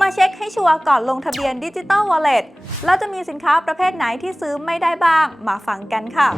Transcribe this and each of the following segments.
มาเช็คให้ชัวร์ก่อนลงทะเบียนดิจิ t a ลวอลเล็ตแล้วจะมีสินค้าประเภทไหนที่ซื้อไม่ได้บ้าง มาฟังกันค่ะ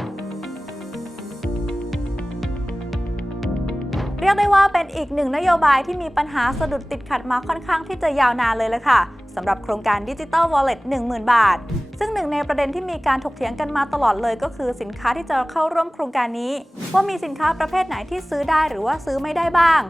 เรียกได้ว่าเป็นอีกหนึ่งนโยบายที่มีปัญหาสะดุดติดขัดมาค่อนข้างที่จะยาวนานเลยละค่ะสำหรับโครงการดิจิ t a ลวอลเล็ต10,000 บาท ซึ่งหนึ่งในประเด็นที่มีการถกเถียงกันมาตลอดเลยก็คือสินค้าที่จะเข้าร่วมโครงการนี้ ว่ามีสินค้าประเภทไหนที่ซื้อได้หรือว่าซื้อไม่ได้บ้าง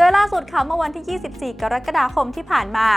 โดยล่าสุดค่ะเมื่อวันที่ 24 กรกฎาคมที่ผ่านมา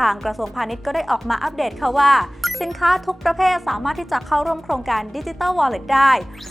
ทางกระทรวงพาณิชย์ก็ได้ออกมาอัปเดตค่ะว่า สินค้าทุกประเภทสามารถที่จะเข้าร่วมโครงการดิจิ t a ลวอลเล็ตได้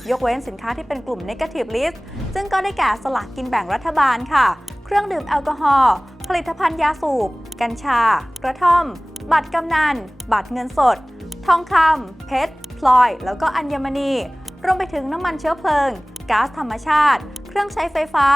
ยกเว้นสินค้าที่เป็นกลุ่ม Negative List ซึ่งก็ได้แก่สลากกินแบ่งรัฐบาลค่ะ เครื่องดื่มแอลกอฮอล์ผลิตภัณฑ์ยาสูบ กัญชา กระท่อม บัตรกำนัน บัตรเงินสด ทองคำเพชรพลอย แล้วก็อัญมณี รวมไปถึงน้ำมันเชื้อเพลิงก๊าซธรรมชาติ เครื่องใช้ไฟฟ้า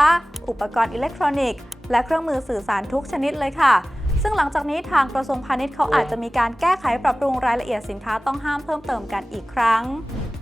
อุปกรณ์อิเล็กทรอนิกส์ และเครื่องมือสื่อสารทุกชนิดเลยค่ะ ซึ่งหลังจากนี้ทางกระทรวงพาณิชย์เขาอาจจะมีการแก้ไขปรับปรุงรายละเอียดสินค้าต้องห้ามเพิ่มเติมกันอีกครั้ง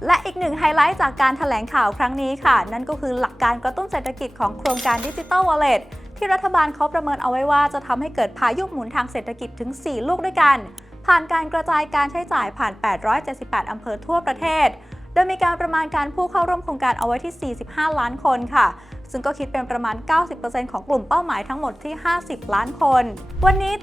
และอีกหนึ่งไฮไลท์จากการถแถลงข่าวครั้งนี้ค่ะ นั่นก็คือหลักการกระตุ้นเศรษฐกิจของโครงการดิจิ t a ลวอลเล็ตที่รัฐบาลเขาประเมินเอาไว้ว่าจะทำให้เกิดพายุหมุนทางเศรษฐกิจถึง 4 ลูกด้วยกัน ผ่านการกระจายการใช้จ่ายผ่าน 878 อำเภอทั่วประเทศ โดยมีการประมาณการผู้เข้าร่วมโครงการเอาไว้ที่ 45 ล้านคนค่ะ ซึ่งก็คิดเป็นประมาณ 90%ของกลุ่มเป้าหมายทั้งหมดที่ 50 ล้านคน วันนี้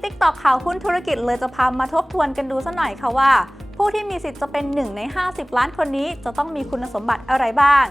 TikTok ข่าวหุ้นธุรกิจเลยจะพามาทบทวนกันดูสัหน่อยค่ะว่า ผู้ที่มีสิทธิ์จะเป็น 1 ใน 50 ล้านคนนี้จะต้องมีคุณสมบัติอะไรบ้าง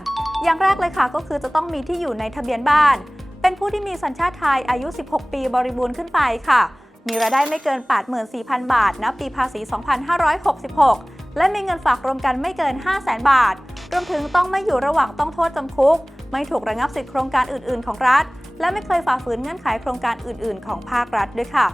อย่างแรกเลยค่ะก็คือจะต้องมีที่อยู่ในทะเบียนบ้าน เป็นผู้ที่มีสัญชาติไทยอายุ 16 ปีบริบูรณ์ขึ้นไปค่ะ มีรายได้ไม่เกิน 84,000 บาทณปีภาษี 2566 และมีเงินฝากรวมกันไม่เกิน 500,000บาท รวมถึงต้องไม่อยู่ระหว่างต้องโทษจำคุก ไม่ถูกระงับสิทธิโครงการอื่น ๆ ของรัฐ และไม่เคยฝ่าฝืนเงื่อนไขโครงการอื่น ๆ ของภาครัฐด้วยค่ะ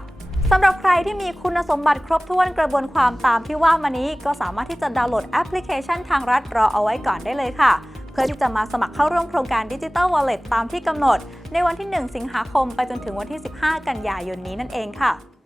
สำหรับใครที่มีคุณสมบัติครบถ้วนกระบวนความตามที่ว่ามานี้ ก็สามารถที่จะดาวน์โหลดแอปพลิเคชันทางรัฐรอเอาไว้ก่อนได้เลยค่ะ เพื่อที่จะมาสมัครเข้าร่วมโครงการดิจิ t a ลวอลเล็ตตามที่กำหนด ในวันที่ 1 สิงหาคมไปจนถึงวันที่ 15 กันยายนนี้นั่นเองค่ะ